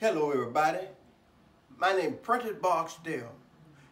Hello everybody. My name is Prentiss Barksdale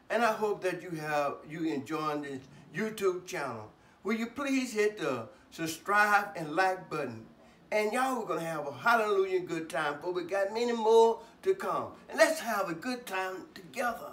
and I hope that you have you enjoying this YouTube channel. Will you please hit the subscribe and like button. And y'all we're gonna have a hallelujah good time for we got many more to come. And let's have a good time together.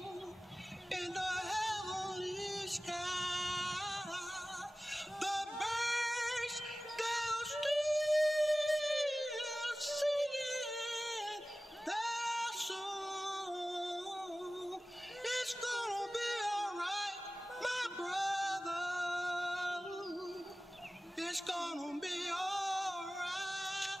It's gonna be alright.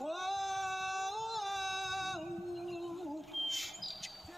Oh,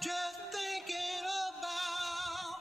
Just thinking about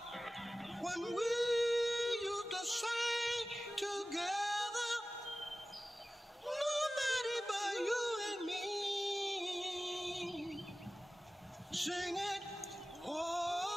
when we used to sing together. Nobody but you and me. Sing it. Oh.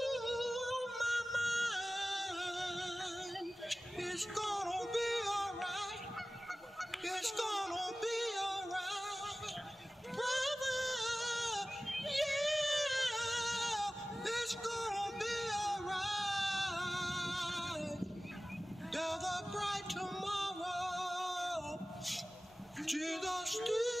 tu danses tu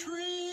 tree.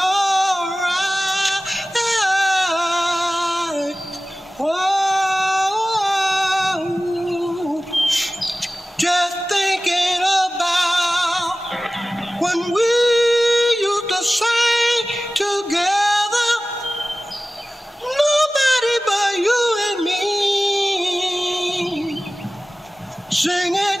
Singing,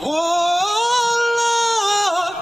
Oh Lord,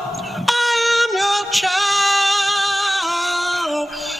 I am your child.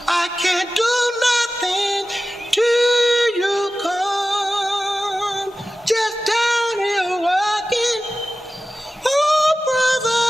I can't do nothing till you come. Just down here working. Oh, brother,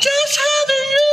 just having you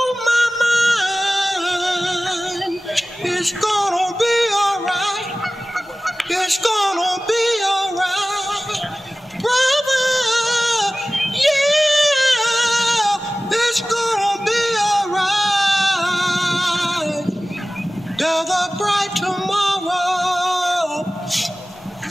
on my mind. It's gonna be alright. It's gonna be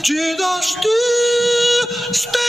Jesus still standing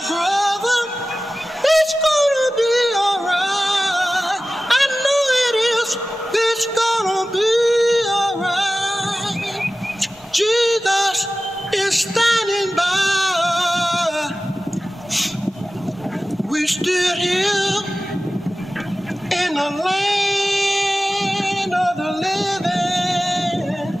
the land of the living.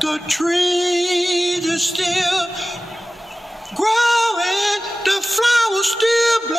The trees are still growing, the flowers still bloom.